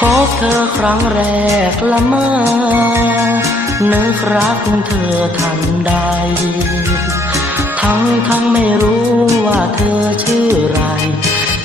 พบเธอครั้งแรกละเมอนึกรักเธอทันใด ทั้งทั้งไม่รู้ว่าเธอชื่อไร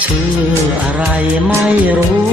ชื่ออะไรไม่รู้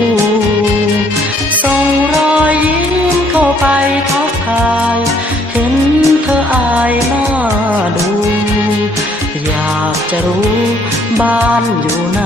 ส่งรอยยิ้มเข้าไปทักทาย เห็นเธออายหน้าดู อยากจะรู้บ้านอยู่ไหน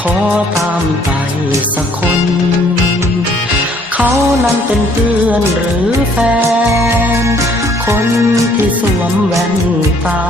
ขอตามไปส นั้นเป็นเพื่อนหรือแฟน คนที่สวมแว่นตา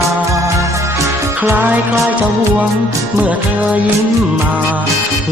คล้ายคล้ายจะหวง เมื่อเธอยิ้มมา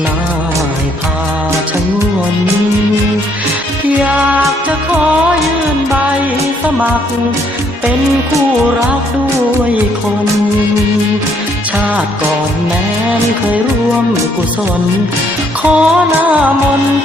หน้าให้พาชะงนอยากจะขอยื่นใบสมัคร เป็นคู่รักด้วยคน ชาติก่อนแม้นเคยร่วมกุศล ขอหน้ามนต์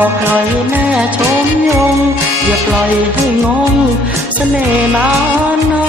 อกใครแน่ชมยง อย่าปล่อยให้งงเสน่ห์นานนา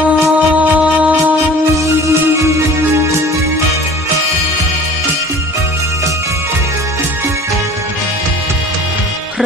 น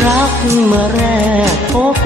รักเมื่อแรกพบ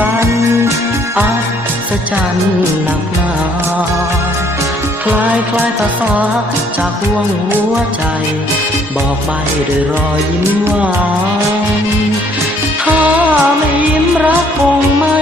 กันอัศจรรย์หนักหนา คล้ายคล้ายภาษาจากห่วงหัวใจ บอกไปด้วยรอยยิ้มหวานถ้าไม่ยิ้มรักคงไม่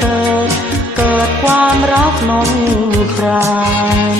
เกิด เกิดความรักนองคราน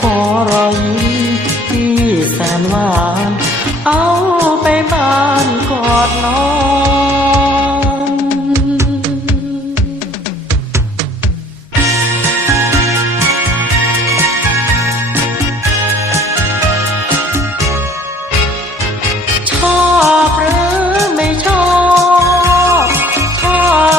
ขอรอยยิ้มที่แสนหวาน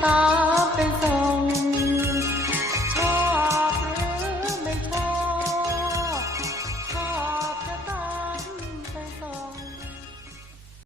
Ta